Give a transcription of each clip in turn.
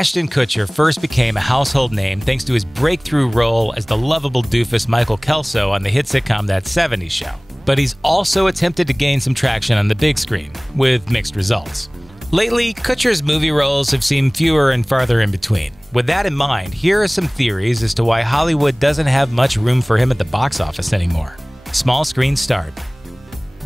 Ashton Kutcher first became a household name thanks to his breakthrough role as the lovable doofus Michael Kelso on the hit sitcom That 70s Show. But he's also attempted to gain some traction on the big screen, with mixed results. Lately, Kutcher's movie roles have seemed fewer and farther in between. With that in mind, here are some theories as to why Hollywood doesn't have much room for him at the box office anymore. Small screen start.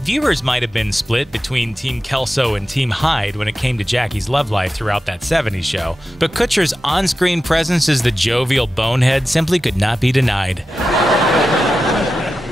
Viewers might have been split between Team Kelso and Team Hyde when it came to Jackie's love life throughout that 70s show, but Kutcher's on screen presence as the jovial bonehead simply could not be denied.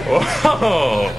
Whoa!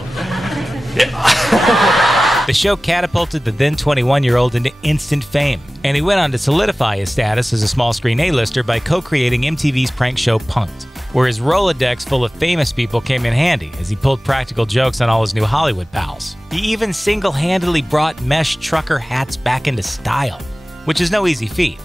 The show catapulted the then 21 year old into instant fame, and he went on to solidify his status as a small screen A-lister by co creating MTV's prank show Punk'd, where his Rolodex full of famous people came in handy as he pulled practical jokes on all his new Hollywood pals. He even single handedly brought mesh trucker hats back into style, which is no easy feat.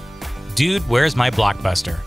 Dude, where's my blockbuster?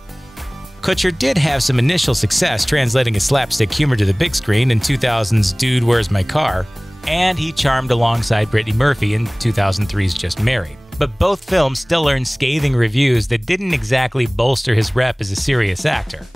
Kutcher did have some initial success translating his slapstick humor to the big screen in 2000's Dude, Where's My Car, and he charmed alongside Brittany Murphy in 2003's Just Married. But both films still earned scathing reviews that didn't exactly bolster his rep as a serious actor.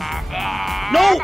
No!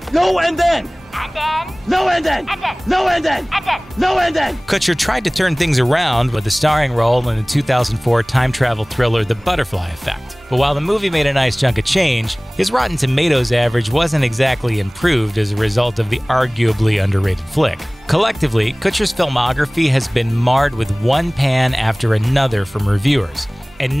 No, and then! And then, No, and then! and then, No, and then! and then. No, and then! Kutcher tried to turn things around with a starring role in the 2004 time travel thriller The Butterfly Effect. But while the movie made a nice chunk of change, his Rotten Tomatoes average wasn't exactly improved as a result of the arguably underrated flick. Collectively, Kutcher's filmography has been marred with one pan after another from reviewers, and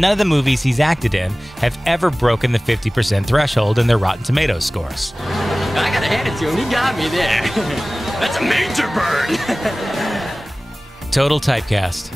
none of the movies he's acted in have ever broken the 50% threshold in their Rotten Tomatoes scores. I gotta hand it to him. He got me there. That's a major burn. Total typecast.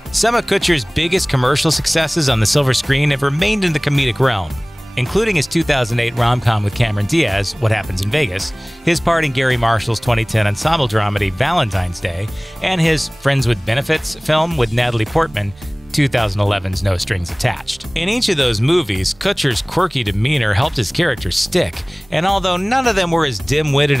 Some of Kutcher's biggest commercial successes on the silver screen have remained in the comedic realm, including his 2008 rom com with Cameron Diaz, What Happens in Vegas, his part in Garry Marshall's 2010 ensemble dramedy Valentine's Day, and his Friends with Benefits film with Natalie Portman, 2011's No Strings Attached. In each of those movies, Kutcher's quirky demeanor helped his character stick, and although none of them were as dim witted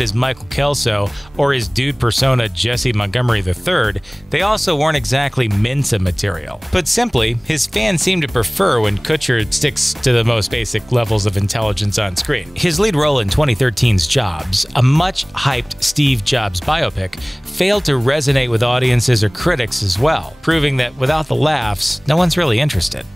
as Michael Kelso or his dude persona Jesse Montgomery III, they also weren't exactly Mensa material. Put simply, his fans seem to prefer when Kutcher sticks to the most basic levels of intelligence on screen. His lead role in 2013's Jobs, a much hyped Steve Jobs biopic, failed to resonate with audiences or critics as well, proving that without the laughs, no one's really interested.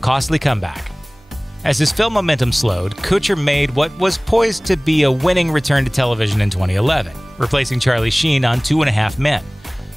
Costly comeback. As his film momentum slowed, Kutcher made what was poised to be a winning return to television in 2011, replacing Charlie Sheen on Two and a Half Men.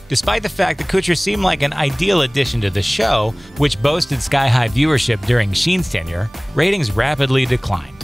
Despite the fact that Kutcher seemed like an ideal addition to the show, which boasted sky high viewership during Sheen's tenure, ratings rapidly declined.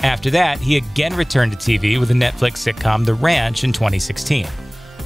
After that, he again returned to TV with the Netflix sitcom The Ranch in 2016.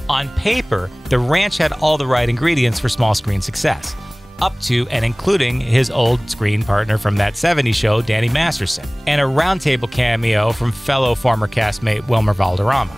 On paper, The Ranch had all the right ingredients for small screen success, up to and including his old screen partner from that 70s show, Danny Masterson, and a roundtable cameo from fellow former castmate Wilmer Valderrama.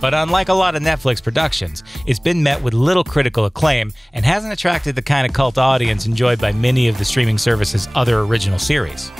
But unlike a lot of Netflix productions, it's been met with little critical acclaim and hasn't attracted the kind of cult audience enjoyed by many of the streaming service's other original series.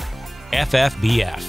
FFBF.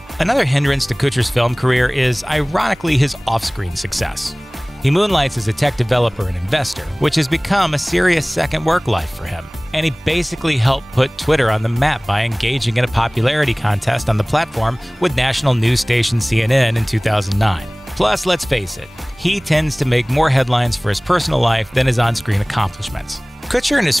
Another hindrance to Kutcher's film career is, ironically, his off screen success. He moonlights as a tech developer and investor, which has become a serious second work life for him. And he basically helped put Twitter on the map by engaging in a popularity contest on the platform with national news station CNN in 2009. Plus, let's face it, he tends to make more headlines for his personal life than his on screen accomplishments. Kutcher and his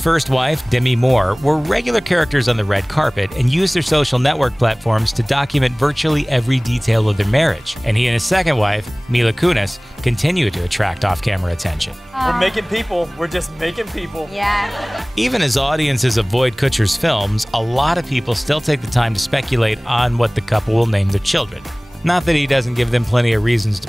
first wife, Demi Moore, were regular characters on the red carpet and used their social network platforms to document virtually every detail of their marriage. And he and his second wife, Mila Kunis, continue to attract off camera attention. We're making people. We're just making people. Yeah. Even as audiences avoid Kutcher's films, a lot of people still take the time to speculate on what the couple will name their children. Not that he doesn't give them plenty of reasons to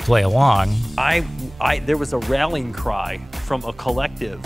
play along. I, I, there was a rallying cry from a collective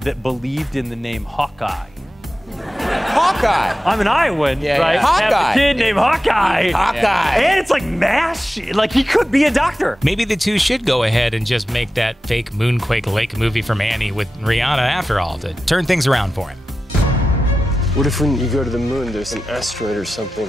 that believed in the name Hawkeye. Hawkeye. I'm an Iowan, Yeah, right? yeah. Have Hawkeye. a kid named Hawkeye. Hawkeye. And it's like MASH. Like he could be a doctor. Maybe the two should go ahead and just make that fake Moonquake Lake movie from Annie with Rihanna after all to turn things around for him. What if when you go to the moon, there's an asteroid or something?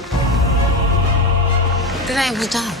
Then I will die.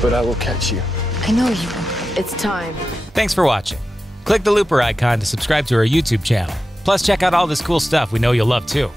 But I will catch you. I know you. It's time. Thanks for watching. Click the looper icon to subscribe to our YouTube channel. Plus, check out all this cool stuff we know you'll love too.